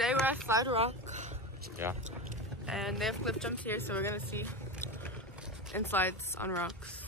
at Slide Rock. Yeah. And they have cliff jumps here, so we're gonna see and slides on rocks.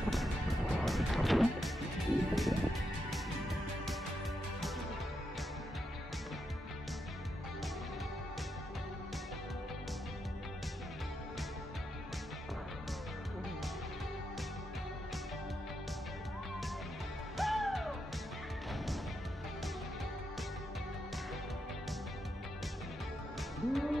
Mm-hmm.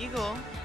Eagle.